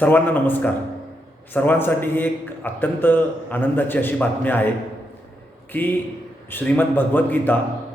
सर्वांना नमस्कार. सर्वांसाठी ही एक अत्यंत आनंदाची अशी बातमी आहे की श्रीमद भगवद्गीता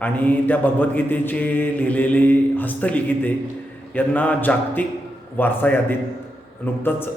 आणि त्या भगवद्गीतेचे लिहिलेले हस्तलिखिते यांना जागतिक वारसा यादीत नुकतंच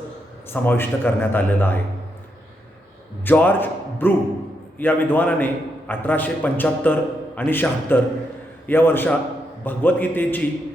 समाविष्ट करण्यात आलेलं आहे. जॉर्ज ब्रू या विद्वानाने अठराशे पंच्याहत्तर आणि शहात्तर या वर्षात भगवद्गीतेची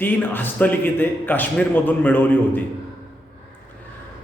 तीन हस्तलिखिते काश्मीरमधून मिळवली होती.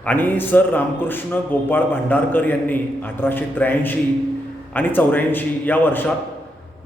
आणि सर रामकृष्ण गोपाळ भांडारकर यांनी अठराशे त्र्याऐंशी आणि चौऱ्याऐंशी या वर्षात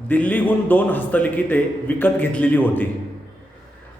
दिल्लीहून दोन हस्तलिखिते विकत घेतलेली होती.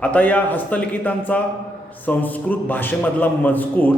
आता या हस्तलिखितांचा संस्कृत भाषेमधला मजकूर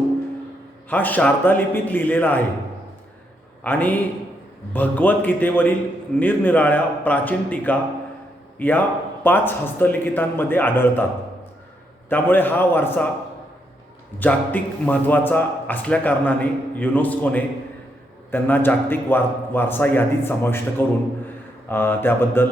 हा शारदा लिपीत लिहिलेला आहे. आणि भगवद्गीतेवरील निरनिराळ्या प्राचीन टीका या पाच हस्तलिखितांमध्ये आढळतात. त्यामुळे हा वारसा जागतिक महत्त्वाचा असल्याकारणाने युनेस्कोने त्यांना जागतिक वार वारसा यादीत समाविष्ट करून त्याबद्दल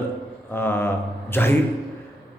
जाहीर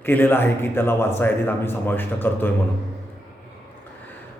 केलेलं आहे की त्याला वारसा यादीत आम्ही समाविष्ट करतो आहे म्हणून.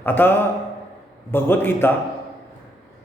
आता भगवद्गीता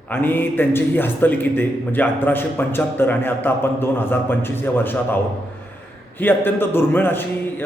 आणि त्यांची ही हस्तलिखिते म्हणजे अठराशे पंच्याहत्तर आणि आता आपण दोन हजार पंचवीस या वर्षात आहोत ही अत्यंत दुर्मिळ अशी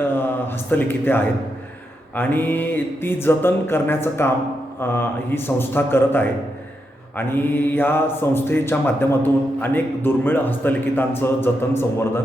हस्तलिखिते आहेत. आणि ती जतन करण्याचं काम ही संस्था करत आहे. आणि या संस्थेच्या माध्यमातून अनेक दुर्मिळ हस्तलिखितांचं जतन संवर्धन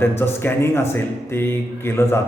त्यांचं स्कॅनिंग असेल ते केलं जात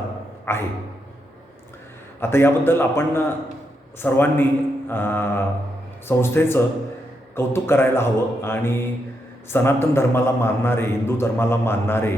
आहे. आता याबद्दल आपण सर्वांनी संस्थेचं कौतुक करायला हवं आणि सनातन धर्माला मानणारे हिंदू धर्माला मानणारे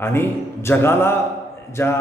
आणि जगाला ज्या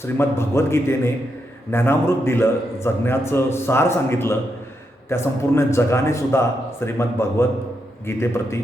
श्रीमद भगवद्गीतेने ज्ञानामृत दिलं जगण्याचं सार सांगितलं त्या संपूर्ण जगाने सुद्धा श्रीमद भगवद्गीतेप्रती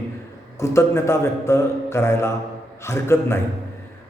कृतज्ञता व्यक्त करायला हरकत नाही.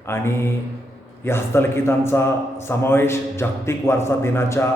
आणि या हस्तलिखितांचा समावेश जागतिक वारसा दिनाच्या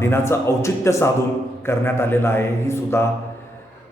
दिनाचं औचित्य साधून करण्यात आलेलं आहे ही सुद्धा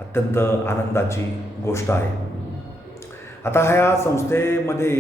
अत्यंत आनंदाची गोष्ट आहे. आता ह्या संस्थेमध्ये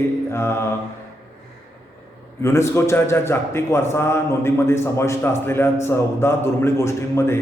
युनेस्कोच्या ज्या जागतिक वारसा नोंदीमध्ये समाविष्ट असलेल्या चौदा दुर्मिळ गोष्टींमध्ये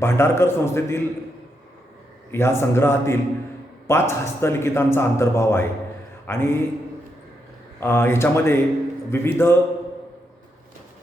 भांडारकर संस्थेतील ह्या संग्रहातील पाच हस्तलिखितांचा अंतर्भाव आहे. आणि याच्यामध्ये ह्याच्यामध्ये विविध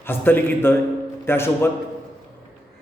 हस्तलिखितं त्यासोबत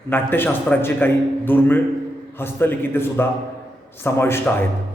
नाट्यशास्त्राचे काही दुर्मिळ हस्तलिखितेसुद्धा समाविष्ट आहेत.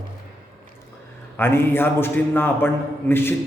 आणि ह्या गोष्टींना आपण निश्चित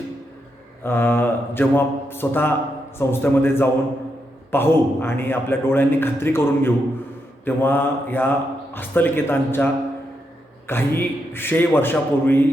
जेव्हा स्वतः संस्थेमध्ये जाऊन पाहू आणि आपल्या डोळ्यांनी खात्री करून घेऊ तेव्हा ह्या हस्तलिखितांच्या काही शे वर्षापूर्वी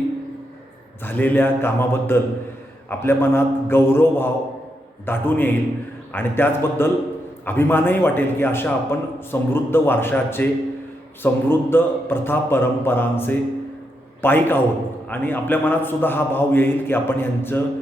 झालेल्या कामाबद्दल आपल्या मनात गौरवभाव दाटून येईल आणि त्याचबद्दल अभिमानही वाटेल की अशा आपण समृद्ध वारशाचे समृद्ध प्रथा परंपरांचे पाईक आहोत. आणि आपल्या मनात सुद्धा हा भाव येईल की आपण यांचं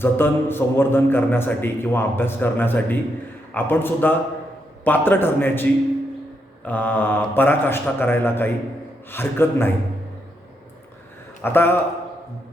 जतन संवर्धन करण्यासाठी किंवा अभ्यास करण्यासाठी आपण सुद्धा पात्र ठरण्याची पराकाष्ठा करायला काही हरकत नाही. आता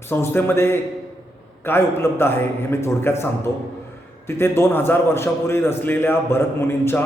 संस्थेमध्ये काय उपलब्ध आहे हे मी थोडक्यात सांगतो. तिथे दोन हजार वर्षापूर्वी रचलेल्या भरतमुनींच्या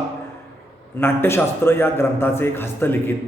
नाट्यशास्त्र या ग्रंथाचे एक हस्तलिखित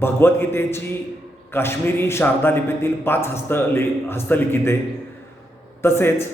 भगवद्गीतेची काश्मीरी शारदा लिपीतील पाच हस्तलि हस्तलिखिते. तसेच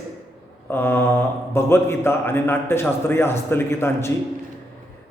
भगवद्गीता आणि नाट्यशास्त्र या हस्तलिखितांची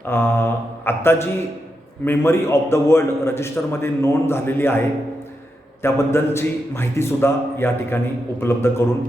आत्ता जी मेमरी ऑफ द वर्ल्ड रजिस्टरमध्ये नोंद झालेली आहे. त्याबद्दलची माहितीसुद्धा या ठिकाणी उपलब्ध करून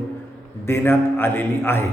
देण्यात आलेली आहे.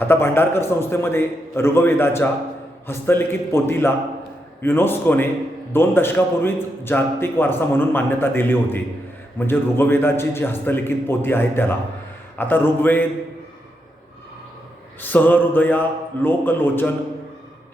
आता भांडारकर संस्थेमध्ये ऋग्वेदाच्या हस्तलिखित पोथीला युनेस्कोने दोन दशकापूर्वीच जागतिक वारसा म्हणून मान्यता दिली होती. म्हणजे ऋग्वेदाची जी हस्तलिखित पोथी आहे त्याला. आता ऋग्वेद सहृदया लोकलोचन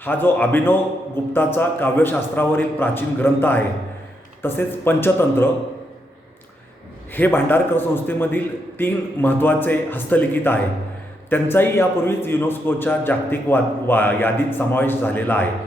हा जो अभिनव गुप्ताचा काव्यशास्त्रावरील प्राचीन ग्रंथ आहे तसेच पंचतंत्र हे भांडारकर संस्थेमधील तीन महत्त्वाचे हस्तलिखित आहे. त्यांचाही यापूर्वीच युनेस्कोच्या जागतिक वा वा यादीत समावेश झालेला आहे.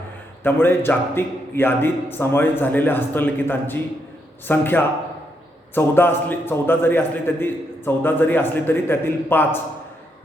त्यामुळे जागतिक यादीत समावेश झालेल्या हस्तलिखितांची संख्या चौदा असली चौदा जरी असली तरी चौदा जरी असली तरी त्यातील पाच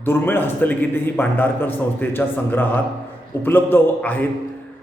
दुर्मिळ हस्तलिखिते ही भांडारकर संस्थेच्या संग्रहात उपलब्ध आहेत.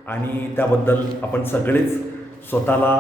आणि त्याबद्दल आपण सगळेच स्वतःला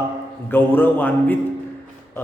गौरवान्वित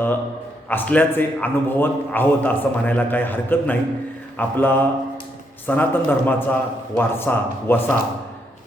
असल्याचे अनुभवत आहोत असं म्हणायला काही हरकत नाही. आपला सनातन धर्माचा वारसा वसा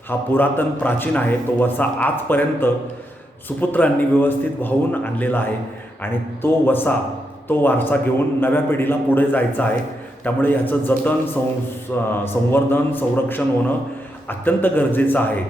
हा पुरातन प्राचीन आहे तो वसा आजपर्यंत सुपुत्रांनी व्यवस्थित वाहून आणलेला आहे आणि तो वसा तो वारसा घेऊन नव्या पिढीला पुढे जायचा आहे. त्यामुळे याचं जतन सं संवर्धन संरक्षण होणं अत्यंत गरजेचं आहे.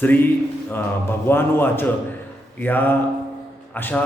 श्री भगवानुवाच या अशा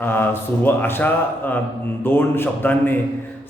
अ, अशा दोन शब्दांनी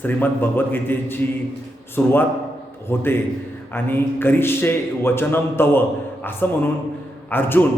श्रीमद भगवद्गीतेची सुरुवात होते. आणि करिष्ये वचनम तव असं म्हणून अर्जुन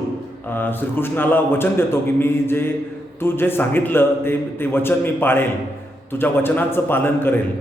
श्रीकृष्णाला वचन देतो की मी जे तू जे सांगितलं ते ते वचन मी पाळेल तुझ्या वचनांचं पालन करेल.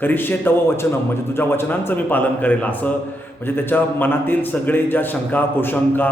करिष्ये तव वचनम म्हणजे तुझ्या वचनांचं मी पालन करेल असं म्हणजे त्याच्या मनातील सगळे ज्या शंका कुशंका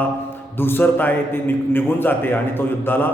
धुसरता आहे ते नि निघून जाते आणि तो युद्धाला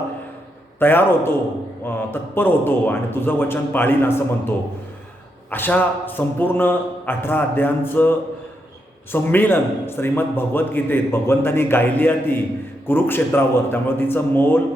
तयार होतो तत्पर होतो आणि तुझं वचन पाळीन असं म्हणतो. अशा संपूर्ण अठरा अध्यायांचं संमेलन श्रीमद भगवद्गीतेत भगवंतांनी गायली आहे ती कुरुक्षेत्रावर. त्यामुळे तिचं मोल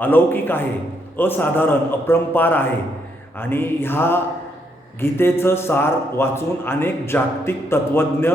अलौकिक आहे असाधारण अपरंपार आहे. आणि ह्या गीतेचं सार वाचून अनेक जागतिक तत्त्वज्ञ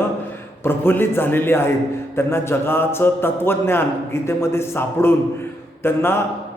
प्रफुल्लित झालेले आहेत. त्यांना जगाचं तत्त्वज्ञान गीतेमध्ये सापडून त्यांना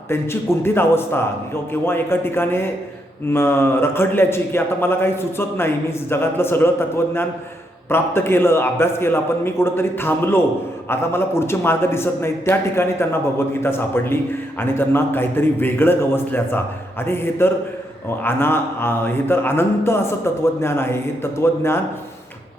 त्यांची कुंठित अवस्था किंवा- किंवा एका ठिकाणी रखडल्याची की आता मला काही सुचत नाही मी जगातलं सगळं तत्त्वज्ञान प्राप्त केलं अभ्यास केला पण मी कुठंतरी थांबलो. आता मला पुढचे मार्ग दिसत नाही त्या ठिकाणी त्यांना भगवद्गीता सापडली आणि त्यांना काहीतरी वेगळं गवसल्याचा. आणि हे तर आना हे तर अनंत असं तत्त्वज्ञान आहे. हे तत्त्वज्ञान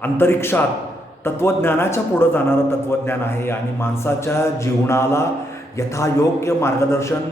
अंतरिक्षात तत्त्वज्ञानाच्या पुढं जाणारं तत्त्वज्ञान आहे आणि माणसाच्या जीवनाला यथायोग्य मार्गदर्शन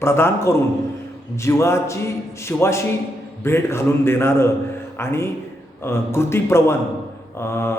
प्रदान करून जीवाची शिवाशी भेट घालून देणारं आणि कृतीप्रवण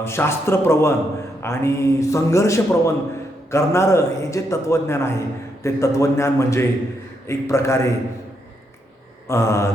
शास्त्रप्रवण आणि संघर्षप्रवण करणारं हे जे तत्त्वज्ञान आहे ते तत्त्वज्ञान म्हणजे एक प्रकारे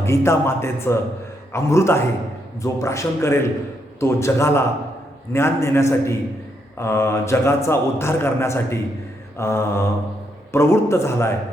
गीता मातेचं अमृत आहे जो प्राशन करेल तो जगाला ज्ञान देण्यासाठी जगाचा उद्धार करण्यासाठी प्रवृत्त झाला आहे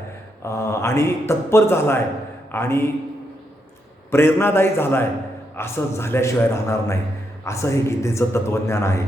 आणि तत्पर झाला आहे आणि प्रेरणादायी झाला आहे असं झाल्याशिवाय राहणार नाही. असं हे गीतेचं तत्त्वज्ञान आहे.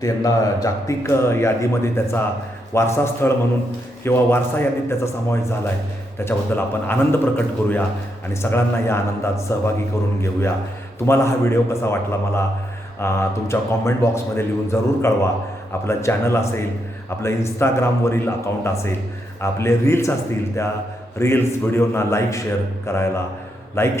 त्यांना जागतिक यादीमध्ये त्याचा वारसास्थळ म्हणून किंवा वारसा यादीत त्याचा समावेश झाला आहे त्याच्याबद्दल आपण आनंद प्रकट करूया आणि सगळ्यांना या आनंदात सहभागी करून घेऊया. तुम्हाला हा व्हिडिओ कसा वाटला मला तुमच्या कॉमेंट बॉक्समध्ये लिहून जरूर कळवा. आपलं चॅनल असेल आपलं इंस्टाग्रामवरील अकाउंट असेल आपले रील्स असतील त्या रील्स व्हिडिओना लाईक शेअर करायला लाईक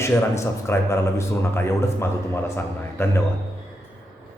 शेअर आणि सबस्क्राईब करायला विसरू नका. एवढंच माझं तुम्हाला सांगणं आहे. धन्यवाद.